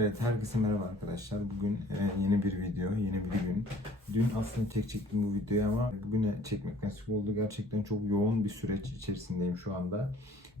Evet, herkese merhaba arkadaşlar. Bugün yeni bir video, yeni bir gün. Dün aslında tek çektim bu videoyu ama bugüne çekmek nasip oldu. Gerçekten çok yoğun bir süreç içerisindeyim şu anda.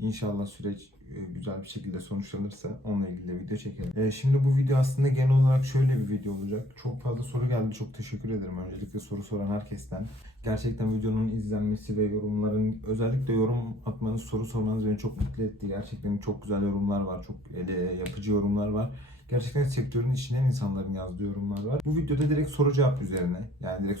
İnşallah süreç e, güzel bir şekilde sonuçlanırsa onunla ilgili de video çekelim. E, şimdi bu video aslında genel olarak şöyle bir video olacak. Çok fazla soru geldi. Çok teşekkür ederim öncelikle soru soran herkesten. Gerçekten videonun izlenmesi ve yorumların özellikle yorum atmanız, soru sormanız beni çok mutlu etti. Gerçekten çok güzel yorumlar var. Çok ele, yapıcı yorumlar var. Gerçekten sektörün içinden insanların yazdığı yorumlar var. Bu videoda direkt soru cevap üzerine yani direkt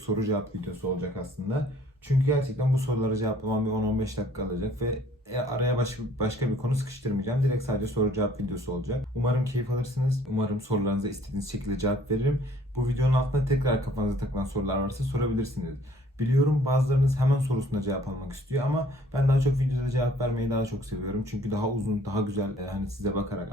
soru cevap videosu olacak aslında. Çünkü gerçekten bu soruları cevaplamam bir 10-15 dakika alacak ve araya başka, başka bir konu sıkıştırmayacağım. Direkt sadece soru cevap videosu olacak. Umarım keyif alırsınız. Umarım sorularınıza istediğiniz şekilde cevap veririm. Bu videonun altında tekrar kafanıza takılan sorular varsa sorabilirsiniz. Biliyorum bazılarınız hemen sorusuna cevap almak istiyor ama ben daha çok videoda cevap vermeyi daha çok seviyorum. Çünkü daha uzun, daha güzel e, hani size bakarak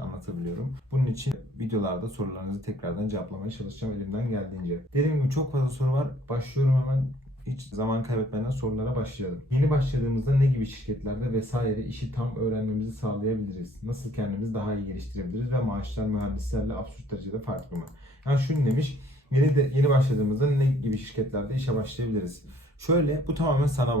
anlatabiliyorum. Bunun için videolarda sorularınızı tekrardan cevaplamaya çalışacağım elimden geldiğince. Dediğim gibi çok fazla soru var. Başlıyorum hemen hiç zaman kaybetmeden sorulara başlayalım. Yeni başladığımızda ne gibi şirketlerde vesaire işi tam öğrenmemizi sağlayabiliriz? Nasıl kendimizi daha iyi geliştirebiliriz ve maaşlar mühendislerle absürt derecede farklı mı? Yani şunu demiş, yeni de yeni başladığımızda ne gibi şirketlerde işe başlayabiliriz? Şöyle, bu tamamen sana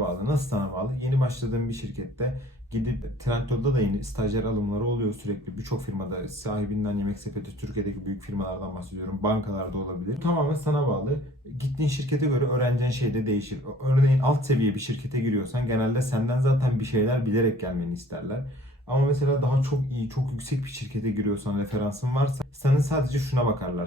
bağlı. Nasıl sana bağlı? Yeni başladığın bir şirkette gidip Trendyol'da da yeni stajyer alımları oluyor sürekli. Birçok firmada sahibinden Yemek Sepeti, Türkiye'deki büyük firmalardan bahsediyorum. Bankalarda olabilir. Tamamen sana bağlı. Gittiğin şirkete göre öğreneceğin şey de değişir. Örneğin alt seviye bir şirkete giriyorsan genelde senden zaten bir şeyler bilerek gelmeni isterler. Ama mesela daha çok iyi, çok yüksek bir şirkete giriyorsan, referansın varsa senin sadece şuna bakarlar.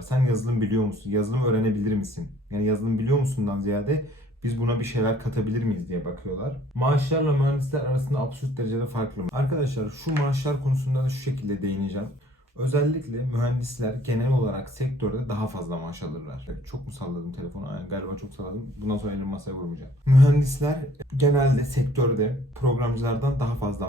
Sen yazılım biliyor musun? Yazılım öğrenebilir misin? Yani yazılım biliyor musundan ziyade biz buna bir şeyler katabilir miyiz diye bakıyorlar. Maaşlarla mühendisler arasında absürt derecede farklı mı? Arkadaşlar şu maaşlar konusunda da şu şekilde değineceğim. Özellikle mühendisler genel olarak sektörde daha fazla maaş alırlar. Çok mu salladım telefonu? Aynen, galiba çok salladım. Bundan sonra elimi masaya vurmayacağım. Mühendisler genelde sektörde programcılardan daha fazla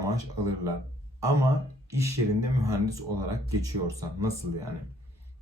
maaş alırlar. Ama iş yerinde mühendis olarak geçiyorsan nasıl yani?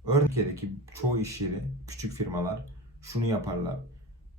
Örneğin çoğu iş yeri, küçük firmalar şunu yaparlar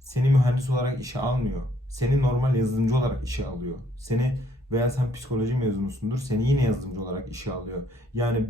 seni mühendis olarak işe almıyor. Seni normal yazılımcı olarak işe alıyor. Seni veya sen psikoloji mezunusundur. Seni yine yazılımcı olarak işe alıyor. Yani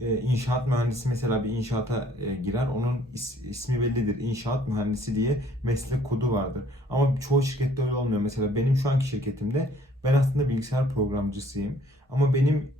e, inşaat mühendisi mesela bir inşaata e, girer. Onun is, ismi bellidir. İnşaat mühendisi diye meslek kodu vardır. Ama çoğu şirkette öyle olmuyor. Mesela benim şu anki şirketimde ben aslında bilgisayar programcısıyım. Ama benim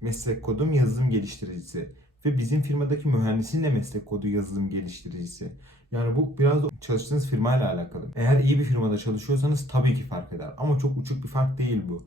meslek kodum yazılım geliştiricisi. Ve bizim firmadaki mühendisin de meslek kodu yazılım geliştiricisi. Yani bu biraz da çalıştığınız firmayla alakalı. Eğer iyi bir firmada çalışıyorsanız tabii ki fark eder. Ama çok uçuk bir fark değil bu.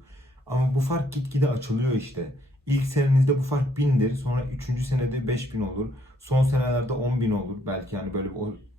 Ama bu fark gitgide açılıyor işte. İlk senenizde bu fark bindir. Sonra 3. senede 5000 olur. Son senelerde 10.000 olur belki yani böyle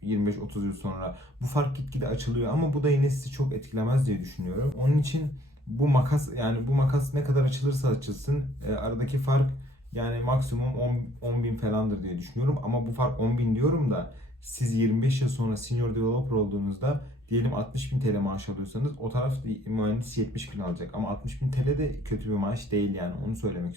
25-30 yıl sonra. Bu fark gitgide açılıyor ama bu da yine sizi çok etkilemez diye düşünüyorum. Onun için bu makas yani bu makas ne kadar açılırsa açılsın e, aradaki fark yani maksimum 10, 10 bin falandır diye düşünüyorum. Ama bu fark 10 bin diyorum da siz 25 yıl sonra senior developer olduğunuzda diyelim 60 bin TL maaş alıyorsanız o taraf mühendis 70 bin alacak. Ama 60 bin TL de kötü bir maaş değil yani onu söylemek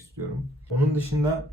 istiyorum. Onun dışında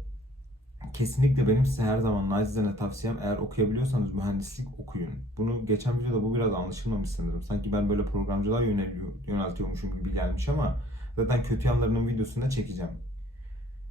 kesinlikle benim size her zaman nacizane tavsiyem eğer okuyabiliyorsanız mühendislik okuyun. Bunu geçen videoda bu biraz anlaşılmamış sanırım. Sanki ben böyle programcılar yöneliyor, yöneltiyormuşum gibi gelmiş ama zaten kötü yanlarının videosunu da çekeceğim.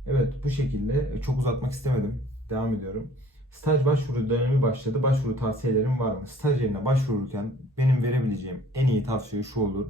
Evet bu şekilde çok uzatmak istemedim. Devam ediyorum. Staj başvuru dönemi başladı. Başvuru tavsiyelerim var mı? Staj yerine başvururken benim verebileceğim en iyi tavsiye şu olur.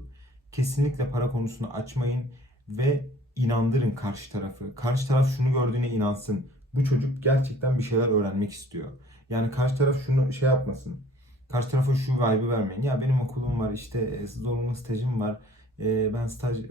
Kesinlikle para konusunu açmayın ve inandırın karşı tarafı. Karşı taraf şunu gördüğüne inansın. Bu çocuk gerçekten bir şeyler öğrenmek istiyor. Yani karşı taraf şunu şey yapmasın. Karşı tarafa şu vibe'ı vermeyin. Ya benim okulum var işte e, zorunlu stajım var. E, ben staj e,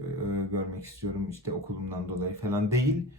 görmek istiyorum işte okulumdan dolayı falan değil.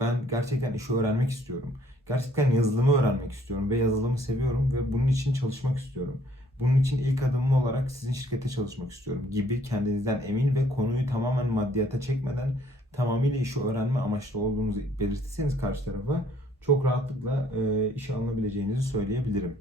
Ben gerçekten işi öğrenmek istiyorum gerçekten yazılımı öğrenmek istiyorum ve yazılımı seviyorum ve bunun için çalışmak istiyorum. Bunun için ilk adımım olarak sizin şirkete çalışmak istiyorum gibi kendinizden emin ve konuyu tamamen maddiyata çekmeden tamamıyla işi öğrenme amaçlı olduğunuzu belirtirseniz karşı tarafa çok rahatlıkla e, işe alınabileceğinizi söyleyebilirim.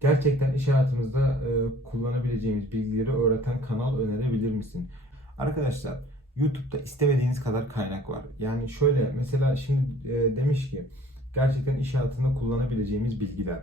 Gerçekten iş hayatımızda e, kullanabileceğimiz bilgileri öğreten kanal önerebilir misin? Arkadaşlar YouTube'da istemediğiniz kadar kaynak var. Yani şöyle mesela şimdi e, demiş ki gerçekten iş hayatında kullanabileceğimiz bilgiler.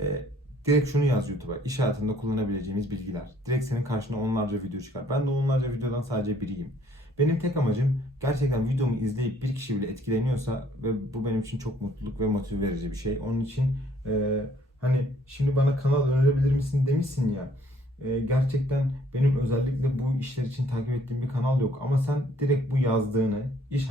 E, direkt şunu yaz YouTube'a. İş hayatında kullanabileceğimiz bilgiler. Direkt senin karşına onlarca video çıkar. Ben de onlarca videodan sadece biriyim. Benim tek amacım gerçekten videomu izleyip bir kişi bile etkileniyorsa ve bu benim için çok mutluluk ve motive verici bir şey. Onun için e, hani şimdi bana kanal önerebilir misin demişsin ya. E, gerçekten benim özellikle bu işler için takip ettiğim bir kanal yok. Ama sen direkt bu yazdığını iş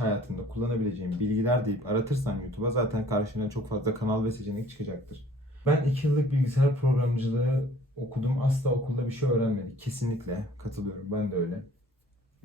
hayatında kullanabileceğin bilgiler deyip aratırsan YouTube'a zaten karşına çok fazla kanal ve seçenek çıkacaktır. Ben 2 yıllık bilgisayar programcılığı okudum. Asla okulda bir şey öğrenmedik. Kesinlikle katılıyorum. Ben de öyle.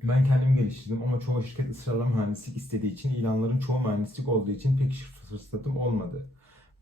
Ben kendimi geliştirdim ama çoğu şirket ısrarla mühendislik istediği için, ilanların çoğu mühendislik olduğu için pek iş fırsatım olmadı.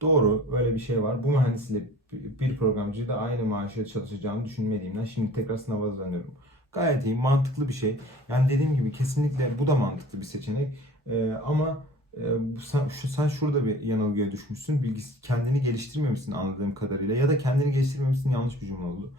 Doğru, öyle bir şey var. Bu mühendisle bir programcıyı da aynı maaşla çalışacağını düşünmediğimden şimdi tekrar sınava hazırlanıyorum. Gayet iyi, mantıklı bir şey. Yani dediğim gibi kesinlikle bu da mantıklı bir seçenek. Ee, ama e, sen, şu, sen şurada bir yanılgıya düşmüşsün. Bilgisi, kendini geliştirmemişsin anladığım kadarıyla. Ya da kendini geliştirmemişsin yanlış bir cümle oldu.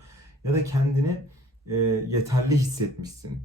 Ya da kendini e, yeterli hissetmişsin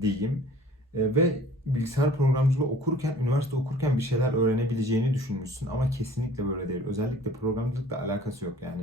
diyeyim. E, ve bilgisayar programcılığı okurken, üniversite okurken bir şeyler öğrenebileceğini düşünmüşsün ama kesinlikle böyle değil. Özellikle programcılıkla alakası yok yani.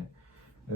E,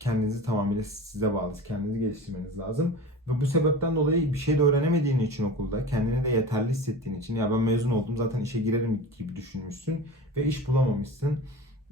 kendinizi tamamıyla size bağlı, kendinizi geliştirmeniz lazım. Ve bu sebepten dolayı bir şey de öğrenemediğin için okulda, kendini de yeterli hissettiğin için ya ben mezun oldum zaten işe girerim gibi düşünmüşsün ve iş bulamamışsın.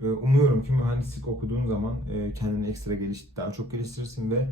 E, Umuyorum ki mühendislik okuduğun zaman kendini ekstra geliş daha çok geliştirirsin ve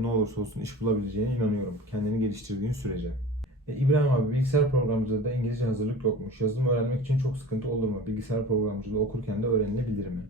ne olursa olsun iş bulabileceğine inanıyorum. Kendini geliştirdiğin sürece. E, İbrahim abi bilgisayar programcılığı İngilizce hazırlık yokmuş. Yazılım öğrenmek için çok sıkıntı olur mu? Bilgisayar programcılığı okurken de öğrenilebilir mi?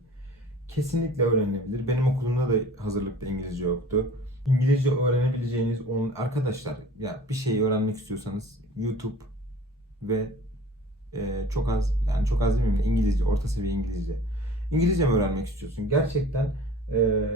Kesinlikle öğrenilebilir. Benim okulumda da hazırlıkta İngilizce yoktu. İngilizce öğrenebileceğiniz on arkadaşlar ya bir şeyi öğrenmek istiyorsanız YouTube ve e, çok az yani çok az demeyeyim de İngilizce, orta seviye İngilizce. İngilizce mi öğrenmek istiyorsun? Gerçekten e,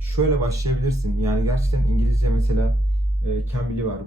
şöyle başlayabilirsin. Yani gerçekten İngilizce mesela e, Cambly'i var.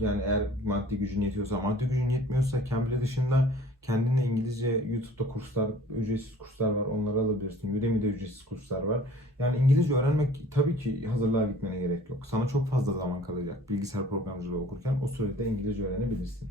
Yani eğer maddi gücün yetiyorsa, maddi gücün yetmiyorsa Cambly dışında kendine İngilizce YouTube'da kurslar, ücretsiz kurslar var. Onları alabilirsin. Udemy'de ücretsiz kurslar var. Yani İngilizce öğrenmek tabii ki hazırlığa gitmene gerek yok. Sana çok fazla zaman kalacak bilgisayar programcılığı okurken. O sürede İngilizce öğrenebilirsin.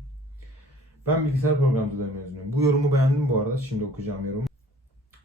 Ben bilgisayar programcılığı mezunuyum. Bu yorumu beğendim bu arada. Şimdi okuyacağım yorum.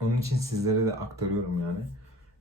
Onun için sizlere de aktarıyorum yani.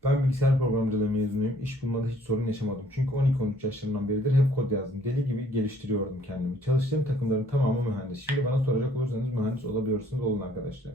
Ben bilgisayar programcılığı mezunuyum. İş bulmada hiç sorun yaşamadım. Çünkü 12-13 yaşlarından beridir hep kod yazdım. Deli gibi geliştiriyordum kendimi. Çalıştığım takımların tamamı mühendis. Şimdi bana soracak olursanız mühendis olabiliyorsunuz olun arkadaşlar.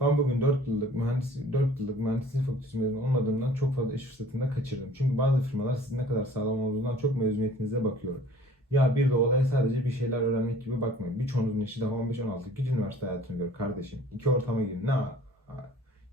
Ben bugün 4 yıllık mühendis 4 yıllık mühendislik fakültesi mezunu olmadığımdan çok fazla iş fırsatını kaçırdım. Çünkü bazı firmalar sizin ne kadar sağlam olduğundan çok mezuniyetinize bakıyor. Ya bir de olaya sadece bir şeyler öğrenmek gibi bakmayın. Birçoğunuzun yaşı daha 15-16. Git üniversite hayatını gör kardeşim. İki ortama girin. Ne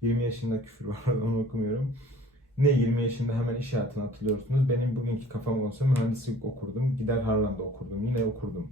20 yaşında küfür var onu okumuyorum. Ne 20 yaşında hemen iş hayatına atılıyorsunuz. Benim bugünkü kafam olsa mühendislik okurdum. Gider Harran'da okurdum. Yine okurdum.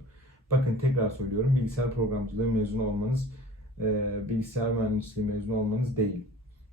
Bakın tekrar söylüyorum. Bilgisayar programcılığı mezunu olmanız e, bilgisayar mühendisliği mezunu olmanız değil.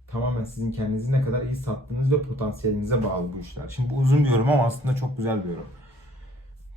Tamamen sizin kendinizi ne kadar iyi sattığınız ve potansiyelinize bağlı bu işler. Şimdi bu uzun bir yorum ama aslında çok güzel bir yorum.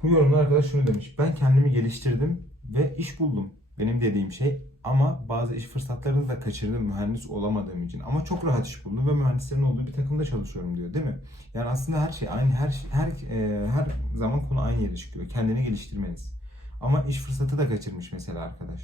Bu yorumda arkadaş şunu demiş. Ben kendimi geliştirdim ve iş buldum. Benim dediğim şey ama bazı iş fırsatlarını da kaçırdım mühendis olamadığım için. Ama çok rahat iş buldum ve mühendislerin olduğu bir takımda çalışıyorum diyor değil mi? Yani aslında her şey aynı her şey- her e, her zaman konu aynı yere çıkıyor. Kendini geliştirmeniz. Ama iş fırsatı da kaçırmış mesela arkadaş.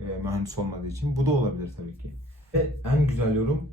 E, mühendis olmadığı için. Bu da olabilir tabii ki. Ve en güzel yorum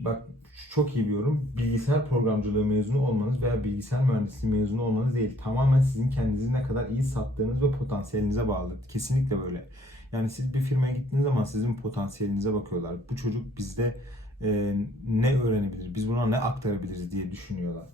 bak çok iyi bir. Bilgisayar programcılığı mezunu olmanız veya bilgisayar mühendisliği mezunu olmanız değil. Tamamen sizin kendinizi ne kadar iyi sattığınız ve potansiyelinize bağlı. Kesinlikle böyle. Yani siz bir firmaya gittiğiniz zaman sizin potansiyelinize bakıyorlar. Bu çocuk bizde e, ne öğrenebilir, biz buna ne aktarabiliriz diye düşünüyorlar.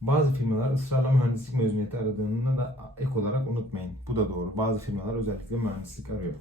Bazı firmalar ısrarla mühendislik mezuniyeti aradığını da ek olarak unutmayın. Bu da doğru. Bazı firmalar özellikle mühendislik arıyor.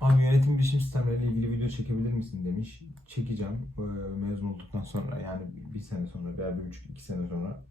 Abi yönetim bilişim sistemleriyle ilgili video çekebilir misin demiş. Çekeceğim e, mezun olduktan sonra yani bir sene sonra veya bir buçuk iki sene sonra.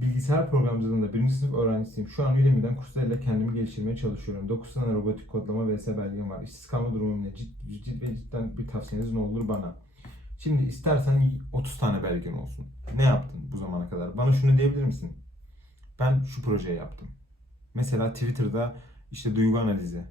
Bilgisayar programcılığında birinci sınıf öğrencisiyim. Şu an Udemy'den kurslarıyla kendimi geliştirmeye çalışıyorum. 9 tane robotik kodlama vs belgem var. İşsiz kalma durumum ne? Cid, cid cidden bir tavsiyeniz ne olur bana? Şimdi istersen 30 tane belgen olsun. Ne yaptın bu zamana kadar? Bana şunu diyebilir misin? Ben şu projeyi yaptım. Mesela Twitter'da işte duygu analizi.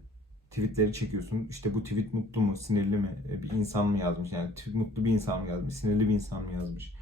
Tweetleri çekiyorsun. İşte bu tweet mutlu mu, sinirli mi? E, Bir insan mı yazmış? Yani tweet mutlu bir insan mı yazmış, sinirli bir insan mı yazmış?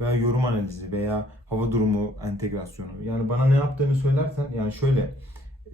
Veya yorum analizi veya hava durumu entegrasyonu. Yani bana ne yaptığını söylersen yani şöyle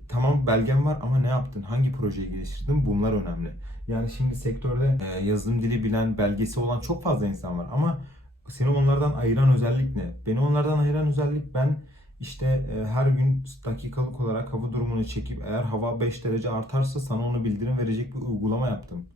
tamam belgen var ama ne yaptın? Hangi projeyi geliştirdin? Bunlar önemli. Yani şimdi sektörde e, yazılım dili bilen, belgesi olan çok fazla insan var ama seni onlardan ayıran özellik ne? Beni onlardan ayıran özellik ben işte e, her gün dakikalık olarak hava durumunu çekip eğer hava 5 derece artarsa sana onu bildirim verecek bir uygulama yaptım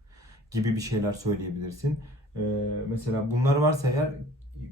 gibi bir şeyler söyleyebilirsin. E, mesela bunlar varsa eğer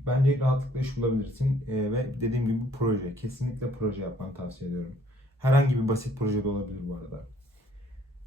bence rahatlıkla iş bulabilirsin E, ve dediğim gibi proje kesinlikle proje yapmanı tavsiye ediyorum. Herhangi bir basit proje de olabilir bu arada.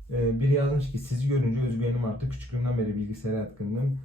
Biri yazmış ki sizi görünce özgüvenim arttı. Küçüklüğümden beri bilgisayara yatkındım.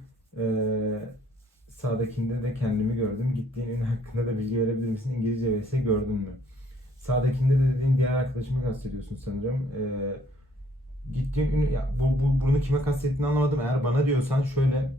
Sağdakinde de kendimi gördüm. Gittiğin ün hakkında da bilgi verebilir misin? İngilizce vs gördün mü? Sağdakinde de dediğin diğer arkadaşımı kastediyorsun sanırım. E, gittiğin ün, ya bu, bu, bunu kime kastettiğini anlamadım. Eğer bana diyorsan şöyle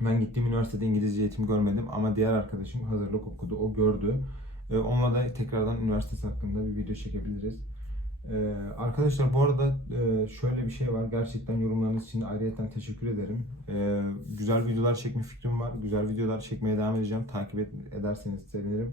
ben gittiğim üniversitede İngilizce eğitim görmedim ama diğer arkadaşım hazırlık okudu. O gördü. E, onunla da tekrardan üniversitesi hakkında bir video çekebiliriz. Ee, arkadaşlar bu arada e, şöyle bir şey var. Gerçekten yorumlarınız için ayrıyeten teşekkür ederim. Ee, güzel videolar çekme fikrim var. Güzel videolar çekmeye devam edeceğim. Takip et- ederseniz sevinirim.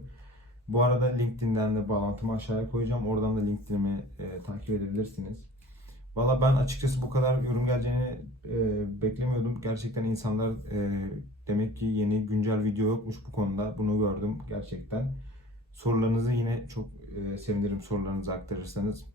Bu arada LinkedIn'den de bağlantımı aşağıya koyacağım. Oradan da LinkedIn'imi e, takip edebilirsiniz. Valla ben açıkçası bu kadar yorum geleceğini e, beklemiyordum. Gerçekten insanlar e, demek ki yeni güncel video yokmuş bu konuda. Bunu gördüm gerçekten. Sorularınızı yine çok e, sevinirim sorularınızı aktarırsanız.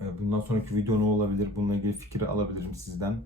E, Bundan sonraki video ne olabilir? Bununla ilgili fikir alabilirim sizden.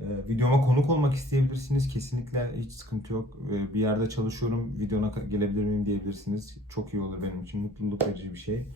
E, Videoma konuk olmak isteyebilirsiniz. Kesinlikle hiç sıkıntı yok. E, Bir yerde çalışıyorum. Videona gelebilir miyim diyebilirsiniz. Çok iyi olur benim için. Mutluluk verici bir şey.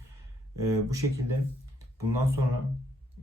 Bu şekilde bundan sonra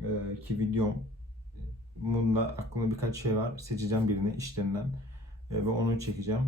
e, ki videom bunda aklımda birkaç şey var. Seçeceğim birini işlerinden ve onu çekeceğim.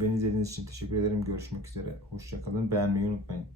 Beni izlediğiniz için teşekkür ederim. Görüşmek üzere. Hoşçakalın. Beğenmeyi unutmayın.